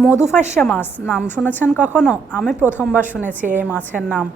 মধু ফাইসা মাছ, নাম শুনেছেন কখনো? আমি প্রথমবার শুনেছি এই মাছের নাম।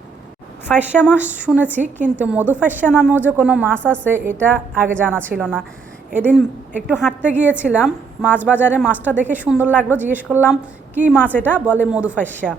ফাইসা মাছ শুনেছি, কিন্তু মধু ফাইসা নামেও যে কোনো মাছ আছে, এটা আগে জানা ছিল না। এদিন একটু হাঁটতে গিয়েছিলাম, মাছ বাজারে মাছটা দেখে সুন্দর লাগল, জিজ্ঞেস করলাম, কি মাছ এটা? বলে মধু ফাইসা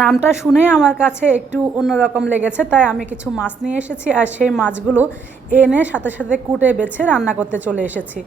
নামটা শুনে আমার কাছে একটু অন্যরকম লেগেছে, তাই আমি কিছু মাছ নিয়ে এসেছি, আর সেই মাছগুলো এনে সাথে সাথে কুটে বেছে রান্না করতে চলে এসেছি।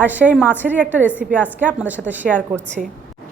আর সেই মাছেরই একটা রেসিপি আজকে আপনাদের সাথে শেয়ার করছি।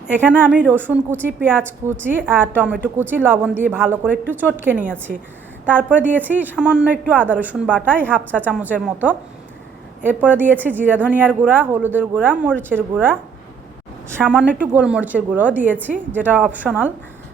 এখানে আমি রসুন কুচি, পেঁয়াজ কুচি আর টমেটো কুচি, লবণ দিয়ে ভালো করে একটু চটকে নিয়েছি। তারপরে দিয়েছি সামান্য একটু আদা, রসুন বাটা, এই হাফ চা চামচের মতো। এরপরে দিয়েছি জিরা, ধনিয়ার গুঁড়া, হলুদের গুঁড়া, মরিচের গুঁড়া। সামান্য একটু গোলমরিচের গুঁড়োও দিয়েছি, যেটা অপশনাল।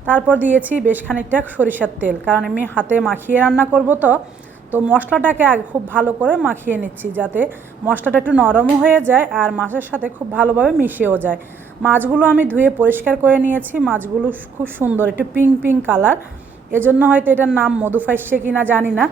তারপর দিয়েছি বেশ খানিকটা সরিষার তেল, কারণ আমি হাতে মাখিয়ে রান্না করব তো। তো মশলাটাকে আগে খুব ভালো করে মাখিয়ে নিচ্ছি যাতে মশলাটা একটু নরমও হয়ে যায় আর মাছের সাথে খুব ভালোভাবে মিশেও যায়। মাছগুলো আমি ধুয়ে পরিষ্কার করে নিয়েছি। মাছগুলো খুব সুন্দর, একটু পিঙ্ক পিঙ্ক কালার এজন্য হয়তো এটার নাম মধুফাইসে কিনা জানি না।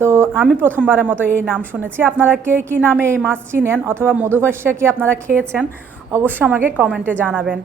তো আমি প্রথমবারের মতো এই নাম শুনেছি। আপনারা কে কী নামে এই মাছ চিনেন অথবা মধুফাইসা কি আপনারা খেয়েছেন, অবশ্যই আমাকে কমেন্টে জানাবেন।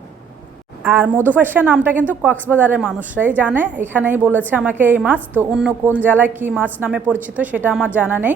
আর মধুফাইসা নামটা কিন্তু কক্সবাজারের মানুষরাই জানে। এখানেই বলেছে আমাকে এই মাছ। তো অন্য কোন জেলায় কী মাছ নামে পরিচিত সেটা আমার জানা নেই।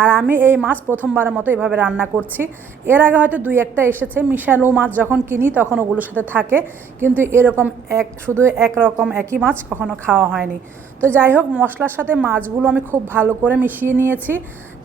আর আমি এই মাছ প্রথমবারের মতো এভাবে রান্না করছি। এর আগে হয়তো দুই একটা এসেছে, মিশালো মাছ যখন কিনি তখন ওগুলোর সাথে থাকে, কিন্তু এরকম এক, শুধু একরকম একই মাছ কখনো খাওয়া হয়নি। তো যাই হোক, মশলার সাথে মাছগুলো আমি খুব ভালো করে মিশিয়ে নিয়েছি।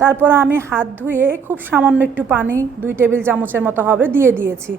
তারপর আমি হাত ধুয়ে খুব সামান্য একটু পানি দুই টেবিল চামচের মতো হবে দিয়ে দিয়েছি।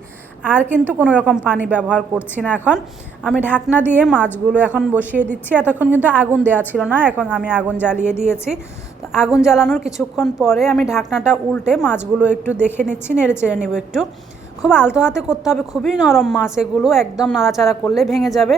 আর কিন্তু কোনো রকম পানি ব্যবহার করছি না এখন। আমি ঢাকনা দিয়ে মাছগুলো এখন বসিয়ে দিচ্ছি। এতক্ষণ কিন্তু আগুন দেওয়া ছিল না, এখন আমি আগুন জ্বালিয়ে দিয়েছি। তো আগুন জ্বালানোর কিছুক্ষণ পরে আমি ঢাকনাটা উল্টে মাছগুলো একটু দেখে নিচ্ছি, নেড়ে চেড়ে নেব একটু। খুব আলতো হাতে করতে হবে, খুবই নরম মাছ এগুলো, একদম নাড়াচাড়া করলে ভেঙে যাবে।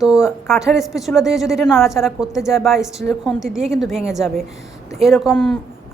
তো কাঠের স্পিচুলা দিয়ে যদি এটা নাড়াচাড়া করতে যায় বা স্টিলের খুন্তি দিয়ে কিন্তু ভেঙে যাবে। তো এরকম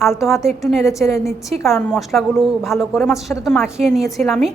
আলতো হাতে একটু নেড়ে চেড়ে নিচ্ছি, কারণ মশলাগুলো ভালো করে মাছের সাথে তো মাখিয়ে নিয়েছিলামই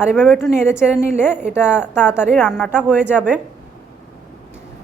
আর এভাবে একটু নেড়ে চেড়ে নিলে এটা তাড়াতাড়ি রান্নাটা হয়ে যাবে।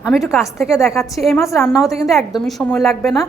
আমি একটু কাছ থেকে দেখাচ্ছি, এই মাছ রান্না হতে কিন্তু একদমই সময় লাগবে না,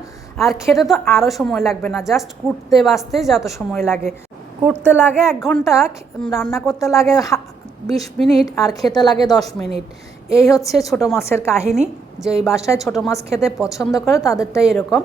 আর খেতে তো আরও সময় লাগবে না, জাস্ট কুটতে বাঁচতে যত সময় লাগে। কুটতে লাগে এক ঘণ্টা, রান্না করতে লাগে বিশ মিনিট, আর খেতে লাগে দশ মিনিট। এই হচ্ছে ছোট মাছের কাহিনী যে এই বাসায় ছোট মাছ খেতে পছন্দ করে তাদেরটাই এরকম।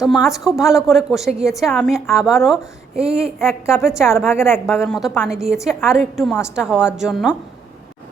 তো মাছ খুব ভালো করে কষে গিয়েছে। আমি আবারও এই এক কাপে চার ভাগের এক ভাগের মতো পানি দিয়েছি আরও একটু মাছটা হওয়ার জন্য।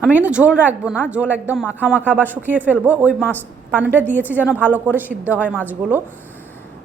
আমি কিন্তু ঝোল রাখব না, ঝোল একদম মাখা মাখা বা শুকিয়ে ফেলব। ওই মাছ, পানিটা দিয়েছি যেন ভালো করে সিদ্ধ হয় মাছগুলো।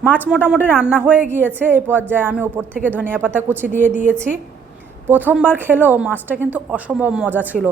মাছ মোটামুটি রান্না হয়ে গিয়েছে এই পর্যায়ে আমি ওপর থেকে ধনিয়া পাতা কুচি দিয়ে দিয়েছি। প্রথমবার খেলেও মাছটা কিন্তু অসম্ভব মজা ছিল।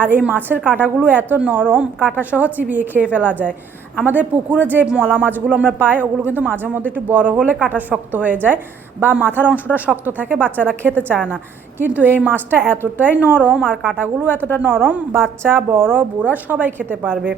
আর এই মাছের কাঁটাগুলো এত নরম, কাঁটাসহ চিবিয়ে খেয়ে ফেলা যায়। আমাদের পুকুরে যে মলা মাছগুলো আমরা পাই, ওগুলো কিন্তু মাঝে মধ্যে একটু বড় হলে কাঁটা শক্ত হয়ে যায় বা মাথার অংশটা শক্ত থাকে, বাচ্চারা খেতে চায় না। কিন্তু এই মাছটা এতটাই নরম আর কাঁটাগুলো এতটা নরম, বাচ্চা, বড়, বুড়া সবাই খেতে পারবে।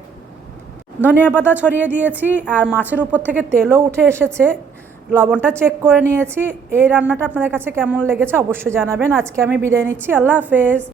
ধনিয়া পাতা ছড়িয়ে দিয়েছি আর মাছের উপর থেকে তেলও উঠে এসেছে। লবণটা চেক করে নিয়েছি। এই রান্নাটা আপনাদের কাছে কেমন লেগেছে অবশ্যই জানাবেন। আজকে আমি বিদায় নিচ্ছি। আল্লাহ হাফেজ।